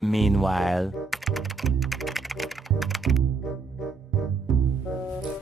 Meanwhile.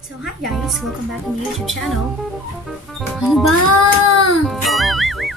So hi guys, welcome back to my YouTube channel. Ano ba?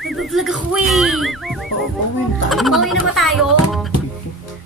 Nag-vlog ako eh. Oo, pauwi na tayo. Pauwi na ba tayo?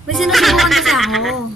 May sinusubukan kasi ako.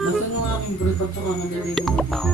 Nasaan ang aking bread at saka naliligo ng tao?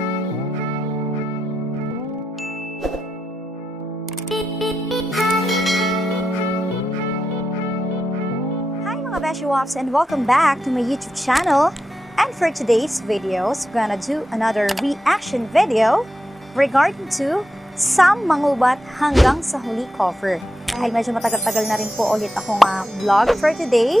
Wops and welcome back to my YouTube channel. And for today's videos, we're gonna do another reaction video regarding to Sam Mangubat hanggang sa huli cover. Dahil medyo matagal-tagal na rin po ulit akong uh, vlog for today.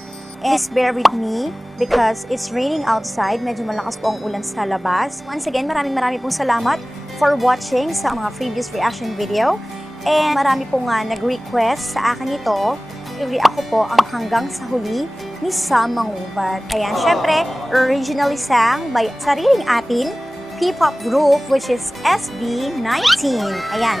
Please bear with me because it's raining outside. Medyo malakas po ang ulan sa labas. Once again, maraming maraming pong salamat for watching sa mga previous reaction video. And marami pong uh, nag-request sa akin ito i-react ko po ang hanggang sa huli ni Sam Mangubat. Ayan, syempre, originally sang by sariling atin P-pop group which is SB19. Ayan.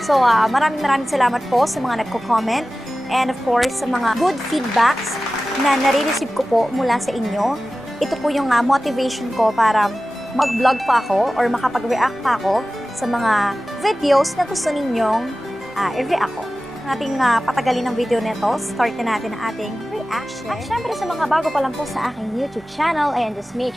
So, uh, maraming maraming salamat po sa mga nagko-comment and of course sa mga good feedbacks na nare-receive ko po mula sa inyo. Ito po yung uh, motivation ko para mag-vlog pa ako or makapag-react pa ako sa mga videos na gusto ninyong uh, i-react ko ating uh, patagalin ng video nito, start na natin ang ating reaction. At syempre sa mga bago pa lang po sa aking YouTube channel, ayan, just make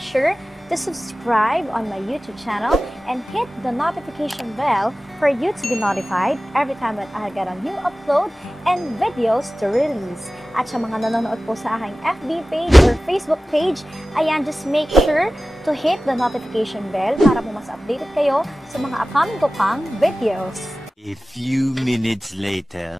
sure to subscribe on my YouTube channel and hit the notification bell for you to be notified every time that I get a new upload and videos to release. At sa mga nanonood po sa aking FB page or Facebook page, ayan, just make sure to hit the notification bell para po mas updated kayo sa mga upcoming ko pang videos. A few minutes later.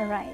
Alright.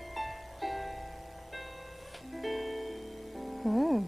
Hmm.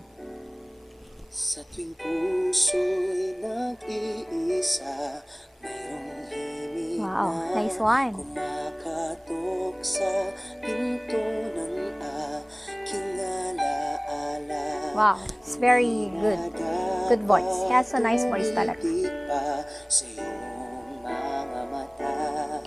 Sa tuwing puso'y nag-iisa Mayroong himig Wow, nice one. Kumakatok sa pinto ng aking alaala Wow, it's very good. Good voice. He has a nice voice talaga.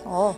Oh.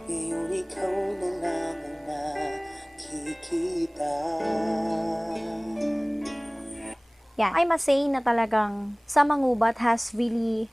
Yeah, I must say na talagang sa Mangubat has really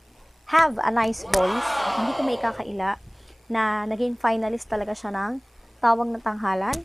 have a nice voice. Hindi ko may kakaila na naging finalist talaga siya ng Tawag ng Tanghalan.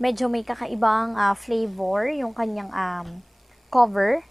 Medyo may kakaibang ah, flavor yung kanyang um, cover.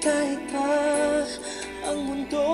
Kahit pa ang mundo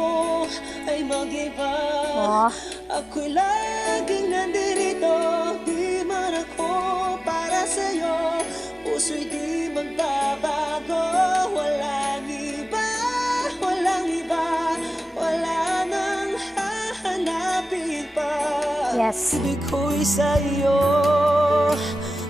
ay mag-iba. Oh, Ako'y laging nandirito Di man ako para sa'yo. Puso'y di magbabago Walang iba, walang iba. Wala nang hahanapin pa. Yes. Ibig ko'y sa'yo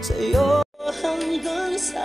Sa'yo hanggang sa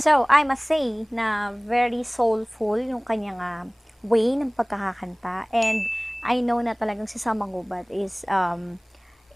So, I must say na very soulful yung kanyang ah, way ng pagkakakanta. And I know na talagang si Sam Mangubat is um,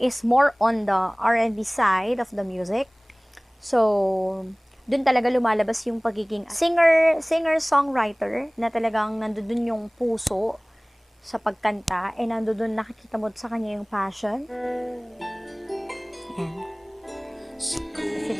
is more on the R&B side of the music. So, dun talaga lumalabas yung pagiging singer, singer-songwriter na talagang nandun yung puso sa pagkanta and nandun nakikita mo sa kanya yung passion. Yan. Kasi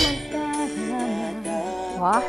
magkakala. Wow.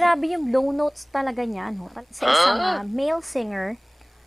Grabe yung low notes talaga niya, no? Sa isang ah, male singer,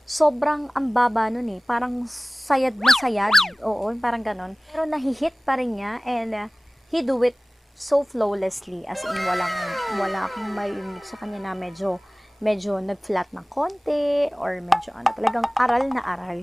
sobrang ang baba nun eh. Parang sayad na sayad. Oo, parang ganon. Pero nahihit pa rin niya and ah, he do it so flawlessly. As in, walang, wala akong marinig sa kanya na medyo, medyo nag-flat ng konti or medyo ano, talagang aral na aral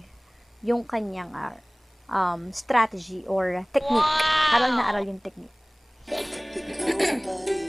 yung kanyang ah, um, strategy or technique. Aral na aral yung technique.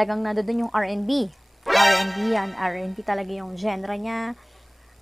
talagang nandoon yung R&B. R&B yan, R&B talaga yung genre niya.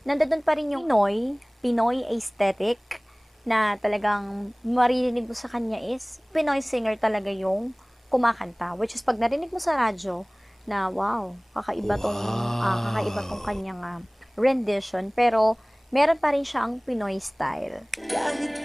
Nandoon pa rin yung Pinoy, Pinoy aesthetic na talagang maririnig mo sa kanya is Pinoy singer talaga yung kumakanta. Which is pag narinig mo sa radyo na wow, kakaiba tong, ah, kakaiba tong kanyang ah, rendition. Pero meron pa rin siya ang Pinoy style. Kahit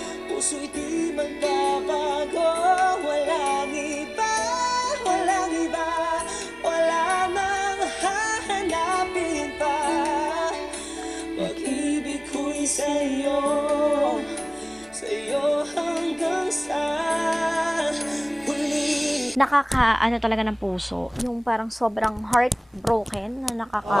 nakaka ano talaga ng puso. Yung parang sobrang heartbroken na nakaka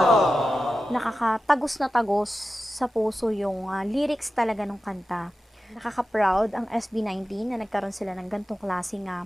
nakakatagos na tagos sa puso yung ah, lyrics talaga ng kanta. Nakaka-proud ang SB19 na nagkaroon sila ng gantong klaseng ah,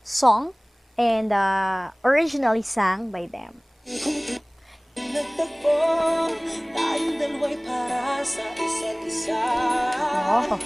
song and ah, originally sang by them. Nagtagpo, tayong dalawa'y para sa isa't isa. Oh.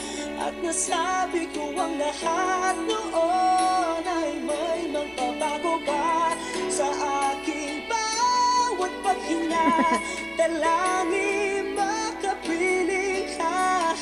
At nasabi ko ang lahat noon may magbabago pa Sa aking bawat paghinga. Dalangin makapiling ka.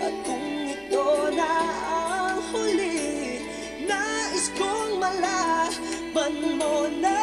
At kung ito na ang huli Nais kong malaman mo na.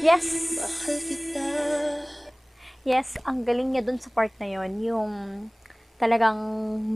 Yes. Mahal kita. Yes, ang galing niya dun sa part na yon yung talagang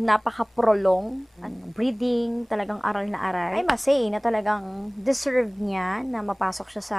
napaka-prolong, ano, breathing, talagang aral na aral. I must say na talagang deserve niya na mapasok siya sa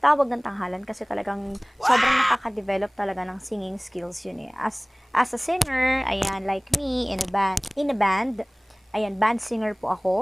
tawag ng tanghalan kasi talagang sobrang nakaka-develop talaga ng singing skills yun eh. As, as a singer, ayan, like me, in a band, in a band, ayan, band singer po ako.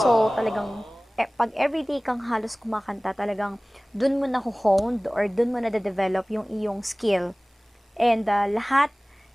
So, talagang eh, pag everyday kang halos kumakanta, talagang dun mo na honed or dun mo na develop yung iyong skill. And uh, lahat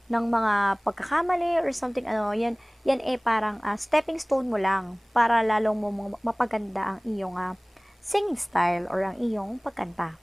ng mga pagkakamali or something ano, yan yan eh parang uh, stepping stone mo lang para lalong mo mapaganda ang iyong uh, singing style or ang iyong pagkanta.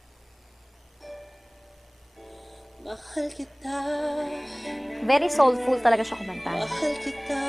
Mahal kita Very soulful talaga siya kumanta. Mahal kita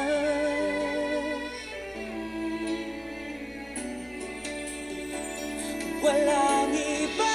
Walang iba,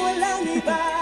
walang iba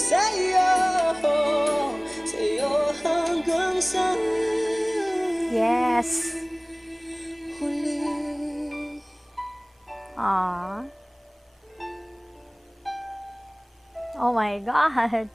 sa'yo Sa'yo hanggang sa Yes. huli Ah. Oh my God.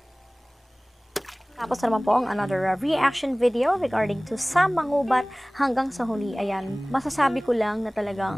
Tapos naman po ang another uh, reaction video regarding to Sam Mangubat hanggang sa huli. Ayan, masasabi ko lang na talagang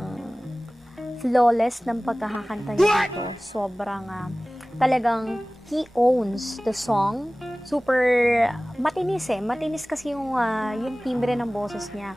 flawless ng pagkakakanta niya dito. Sobrang ah, talagang he owns the song. Super matinis eh. Matinis kasi yung, ah, yung timbre ng boses niya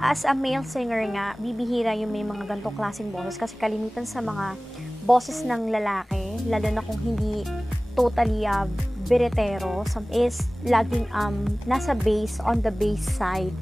as a male singer nga, bibihira yung may mga gantong klaseng boses kasi kalimitan sa mga boses ng lalaki, lalo na kung hindi totally uh, beretero, is laging um, nasa bass, on the bass side.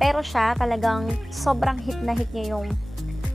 Pero siya talagang sobrang hit na hit niya yung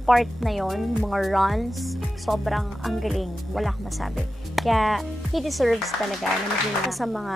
part na yon mga runs, sobrang ang galing, wala akong masabi. Kaya he deserves talaga na maging isa sa mga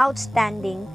outstanding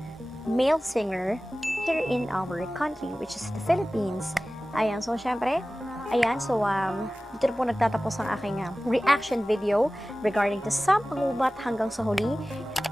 male singer here in our country, which is the Philippines. Ayan, so syempre, ayan, so um, dito na po nagtatapos ang aking uh, reaction video regarding to Sam Pangubat hanggang sa huli.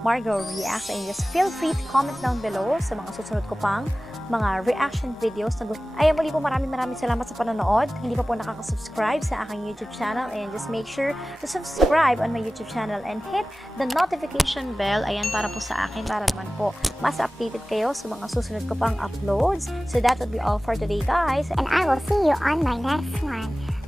Margot React, and just feel free to comment down below sa mga susunod ko pang mga reaction videos. na gusto. Ayan, muli po maraming maraming salamat sa panonood. Hindi pa po nakaka-subscribe sa aking YouTube channel, and just make sure to subscribe on my YouTube channel and hit the notification bell. Ayan, para po sa akin, para naman po mas updated kayo sa mga susunod ko pang uploads. So that would be all for today, guys. and I will see you on my next one.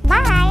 Bye!